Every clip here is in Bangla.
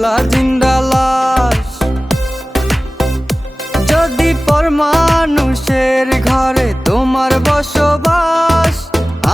করলা জিন্দা লাশ যদি পর মানুষের ঘরে তোমার বসবাস,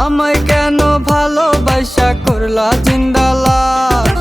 আমায় কেন ভালোবাসা করলা জিন্দা লাশ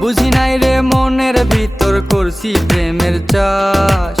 বুঝি নাই রে মনের ভিতর করছি প্রেমের চাষ।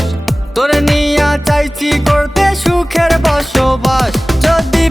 তোরে নিয়া চাইছি করতে সুখের বসবাস। যদি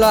যদি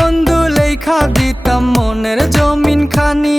বন্ধু লেখা দিতাম মনের জমিন খানি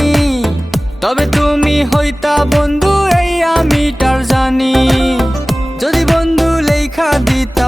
তবে তুমি হইতা বন্ধু।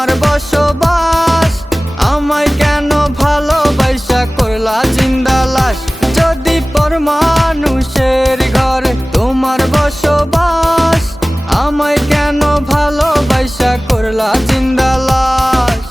তোমার বসবাস। আমায় কেন ভালোবাসা করলা জিন্দা লাশ? যদি পর মানুষের ঘরে তোমার বসবাস, আমায় কেন ভালোবাসা করলা জিন্দা লাশ?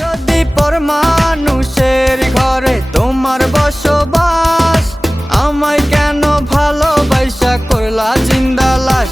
যদি পর মানুষের ঘরে তোমার বসবাস, আমায় কেন ভালোবাসা করলা জিন্দা লাশ?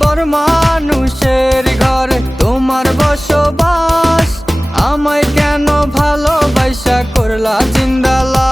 পর মানুষের ঘর তোমার বসবাস। আমায় কেন ভালোবাসা করলা জিন্দালা